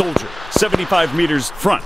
Soldier, 75 meters front.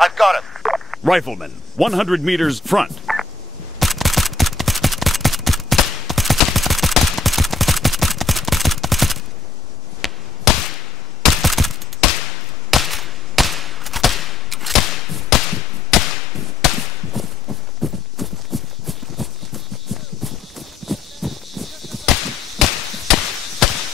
I've got him. Rifleman, 100 meters front.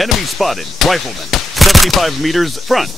Enemy spotted. Rifleman, 75 meters front.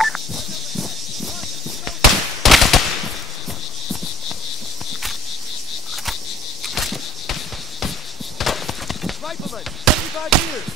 Rifleman, 75 meters.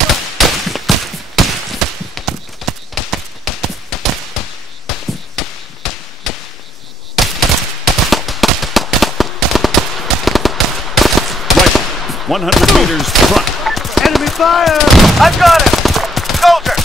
Rifleman, 100 meters front. Enemy fire! I've got him.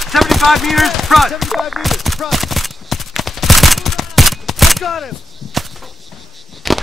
Soldier, 75 meters front. 75 meters, front. I got him!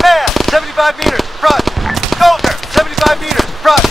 Man, 75 meters front. Soldier, 75 meters front.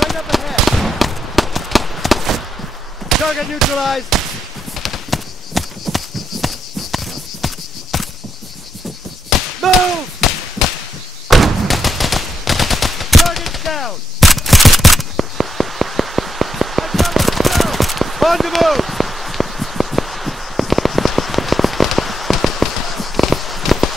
right up ahead. Target neutralized. Move! Target's down. I got him! On the move!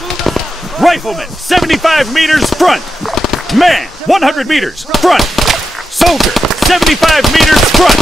Move! Rifleman, 75 meters front. Man, 100 meters front. Soldier, 75 meters front.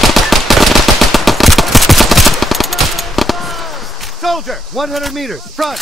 Soldier, 100 meters, front.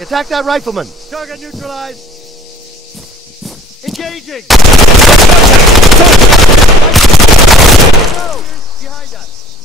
Attack that rifleman. Target neutralized. Engaging. Us.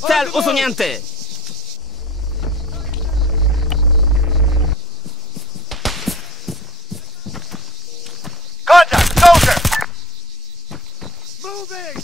Cel On the usunięty! Contact, soldier. Moving.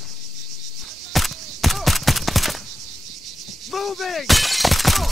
Oh. Moving. Oh.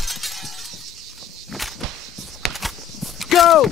Go.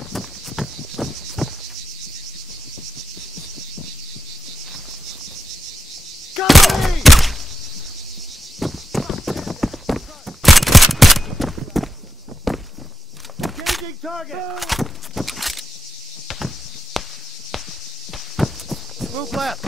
Cover me. Engaging target. Move left.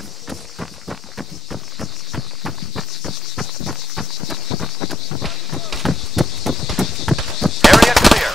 Area clear.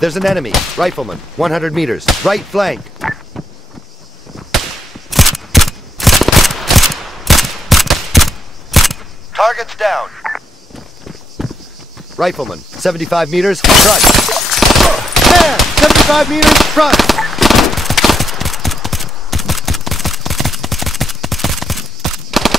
There's an enemy. Rifleman. 100 meters. Right flank. Target's down. Rifleman. 75 meters. Front. Man! 75 meters. Front.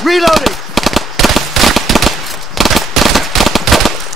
Reloading.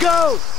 Go.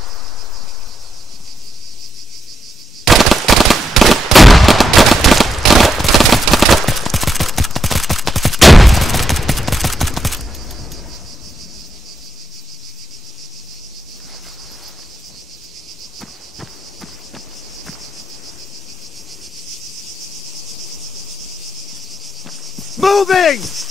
Moving.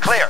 Clear.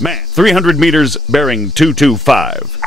Man, 300 meters bearing 225.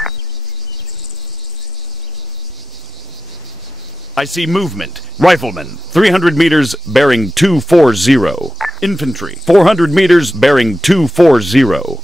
I see movement. Rifleman, 300 meters bearing 240. Infantry, 400 meters bearing 240.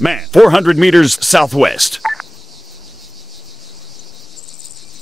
Man, 400 meters southwest.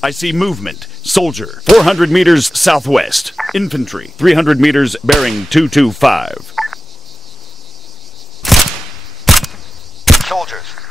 I see movement. Soldier, 400 meters southwest. Infantry, 300 meters bearing 225.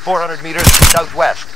400 meters southwest.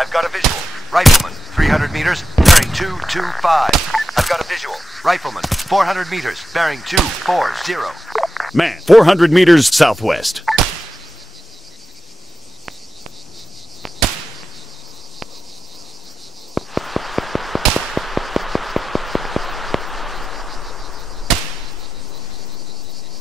I've got a visual. Rifleman, 300 meters, bearing 225. I've got a visual. Rifleman, 400 meters, bearing 240. Man, 400 meters southwest.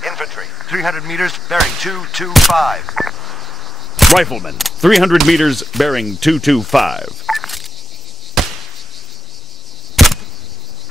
Infantry, 300 meters, bearing 225. Rifleman, 300 meters bearing 225.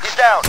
He's down.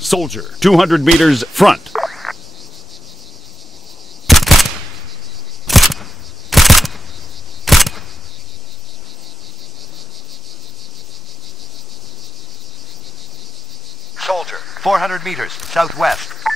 Soldier, 200 meters front. Soldier, 400 meters southwest.